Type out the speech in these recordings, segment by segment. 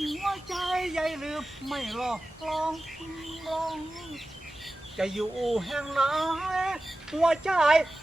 หัวใจใหญ่ลืมไม่หลอกลองลอง จะอยู่แห่งไหนหัวใจ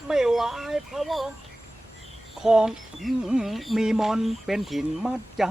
ไม่ไหวพะวงของมีมนเป็นถิ่นมัดใจ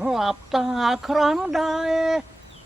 หลับตาครั้งใด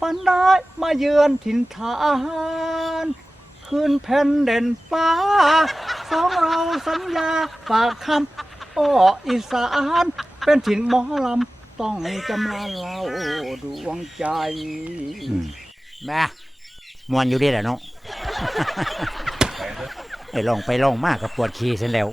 ปันได้มาเยือนถิ่นฐานคืนแผ่นเด่นฟ้า สองเราสัญญาฝากคำอ้ออีสาน เป็นถิ่นหมอลำ ต้องจำลาเราดวงใจอืมมามวนอยู่ดีแหละเนาะ ไอ้ลองไปลองมากกับปวดขี้เส้นแล้ว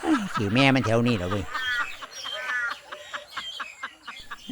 เอ้ยขี่แม่มันแถวนี้เหรอเว้ย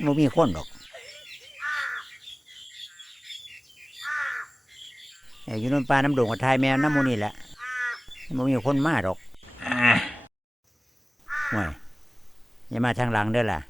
มันมีคนดอกไอ้อยู่นนปลาน้ำโด่งกับทายแมวน้ำมูนี่แหละมันมีคนมาดอก อ่าห่วย อย่ามาทางหลังเด้อล่ะ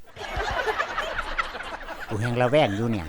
กูแหงระแวงอยู่เนี่ย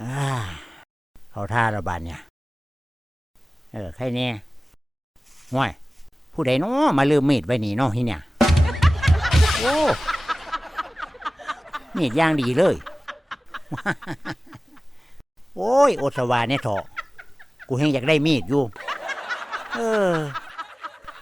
อ่าเขาท่าระบาดเนี่ย เออใครเนี่ยห่วยผู้ใดเนาะมาลืมมีดไว้นี่เนาะที่เนี่ย โอ้มีดย่างดีเลย โอ้ย โอสวาเนี่ยเถอะกูเฮงอยากได้มีดอยู่ เออ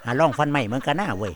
หาล่องฟันใหม่เหมือนกันหน้าเว้ย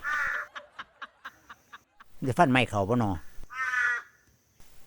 จะฟันไม่เขาปะนอ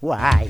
ว้าย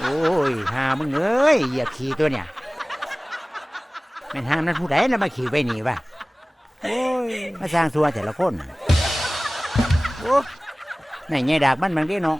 โอ้ยหามึงเอ้ยเหยียบขี่ตัวเนี่ยแม่นห้ามนั้นผู้ใดแล้วมาขี่ไปหนีวะโอ้ย มาสร้างสัวแต่ละคน โอ้ในแง่ดากมันบางทีเนาะ